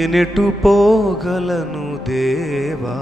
నేనెటు పోగలను దేవా.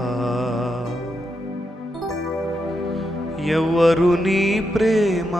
ఎవ్వరు నీ ప్రేమ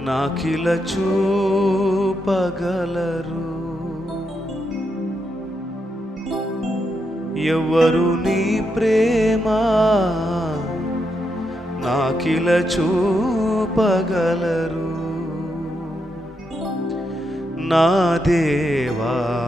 నాకిల చూపగలరు. ఎవ్వరు నీ ప్రేమ నాకిల చూపగలరు. నా దేవా.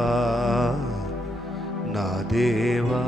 దేవా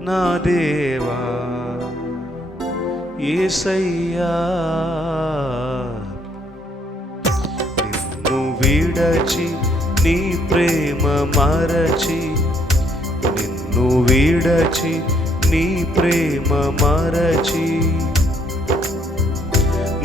నా దేవా ఏసయ్యా నిన్ను విడచి నీ ప్రేమ మరచి నిన్ను విడచి నీ ప్రేమ మరచి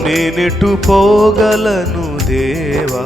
నేనెటు పోగలను దేవా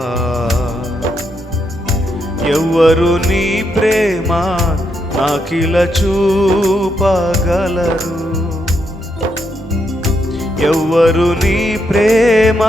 ఎవ్వరు నీ ప్రేమ నాకిల చూపగలరు. ఎవ్వరు నీ ప్రేమ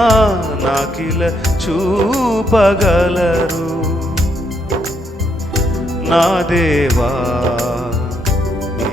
నాకిల చూపగలరు. నా దేవా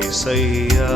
ఏసయ్యా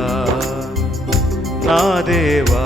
నా దేవా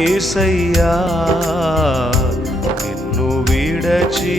ఏసయ్యా నిన్ను విడచి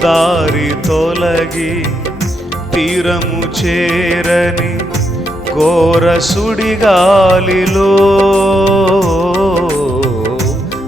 దారి తొలగి తీరము చేరని ఘోర సుడిగాలిలో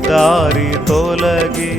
దారి తొలగి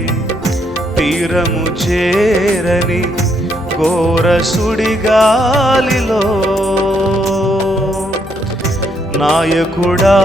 తీరము చేరని ఘోర సుడిగాలిలో నాయకుడా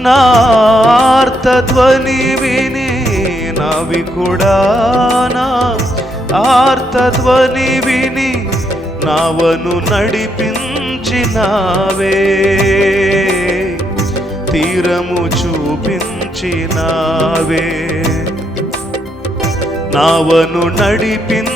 నార్తధ్వని విని కూడా నా ఆర్తధ్వని విని నావను నడిపించినావే. తీరము చూపించినావే. నావను నడిపించినావే.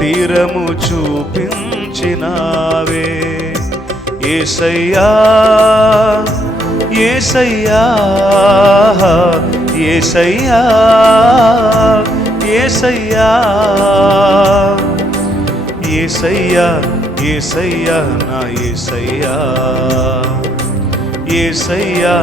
తీరము చూపించినావే. ఏసయ్యా ఏసయ్యా ఏసయ్యా ఏసయ్యా ఏసయ్యా ఏసయ్యా నా ఏసయ్యా ఏసయ్యా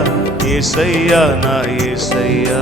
ఏసయ్యా నా ఏసయ్యా.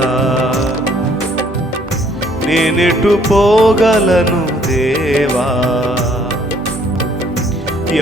నేనెటు పోగలను దేవా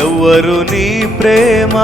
ఎవ్వరు నీ ప్రేమ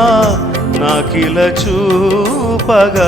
నాకిల చూపగలరు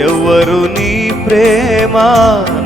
ఎవరు నీ ప్రేమ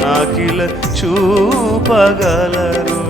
నాకిల చూపగలరు?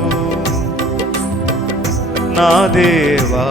నా దేవా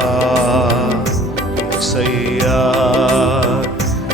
ఏసయ్యా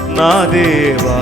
నా దేవా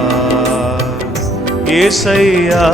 ఏసయ్యా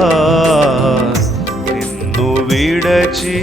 నిన్ను విడచి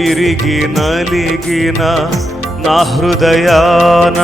విరిగి నలిగిన నా హృదయాన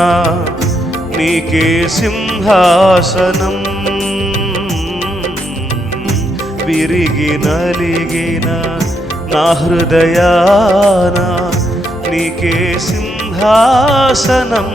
నీకే సింహాసనం. విరిగి నలిగిన నా హృదయాన నీకే సింహాసనం.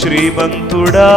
శ్రీమంతుడా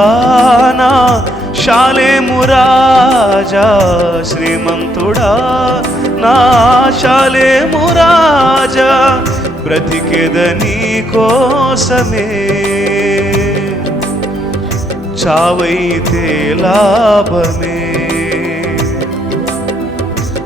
శాలేము రాజా శ్రీమంతుడా. నా శాలేము రాజా బ్రతికెదని కోసమే. చావైతే లాభమే.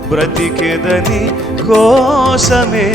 బ్రతికెదని కోసమే.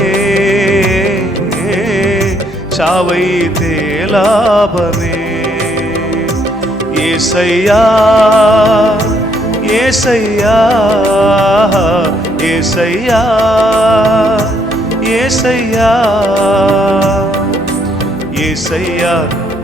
చావైతే లాభమే. ఏసయ్యా ఏసయ్యా ఏసయ్యా ఏసయ్యా ఏసయ్యా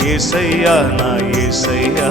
ఏసయ్యా నా ఏసయ్యా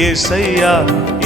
ఏసయ్యా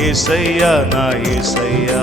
ఏసయ్యా నా ఏసయ్యా.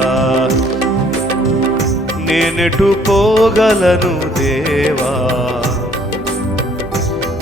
నేనెటు పోగలను దేవా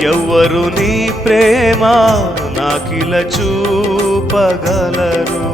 ఎవ్వరు నీ ప్రేమ నాకిల చూపగలరు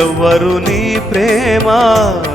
ఎవ్వరు నీ ప్రేమ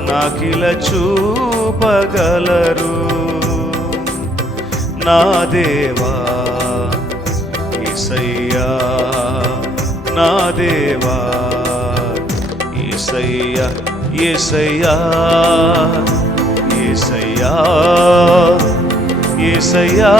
నాకిల చూపగలరు. నా దేవా ఈసయ్యా నా దేవా ఈసయ్యా ఏసయ్యా ఏసయ్యా ఏసయ్యా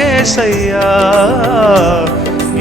ఏసయ్యా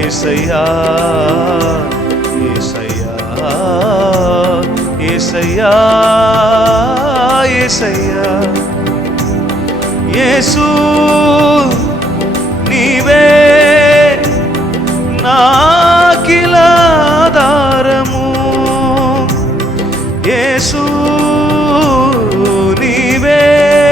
ఏసయ్యా ఏసయ్యా ఏసయ్యా ఏసయ్యా. యేసు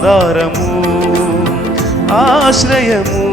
ఆధారము ఆశ్రయము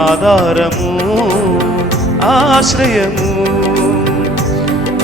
ఆధారము ఆశ్రయము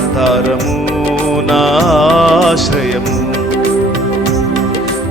ఆధారము నా ఆశ్రయము.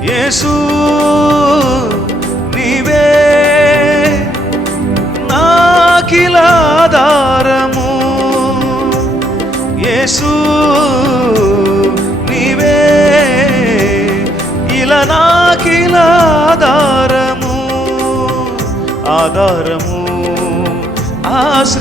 యేసు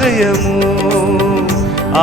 ఆశ్రయము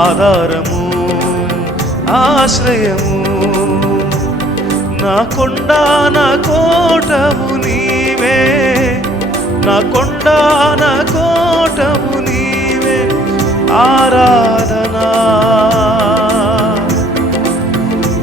ఆధారము ఆశ్రయము. నా కొండ నా కోటము నీవే నా కొండ నా కోటము నీవే ఆరాధనా.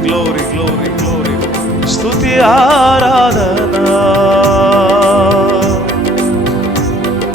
గ్లోరీ గ్లోరీ గ్లోరీ స్తుతి ఆరాధనా.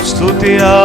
స్తుతి ఆ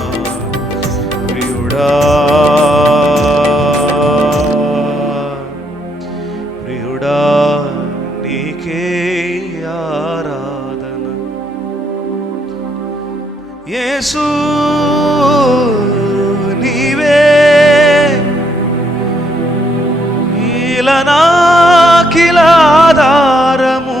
ఇలనాకిలాధారము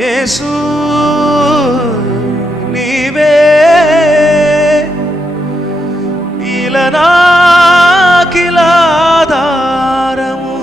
యేసు నీవే ఇలనాకిలాధారము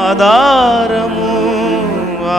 ఆధారము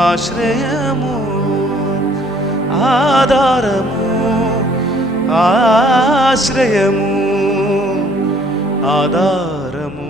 ఆశ్రయము ఆధారము ఆశ్రయము. ఆధారము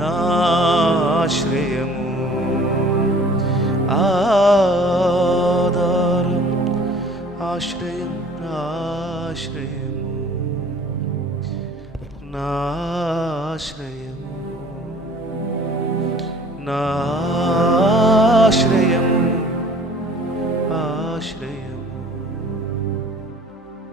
నాశ్రయము ఆధారం ఆశ్రయం ఆశ్రయము. నాశ్రయము నా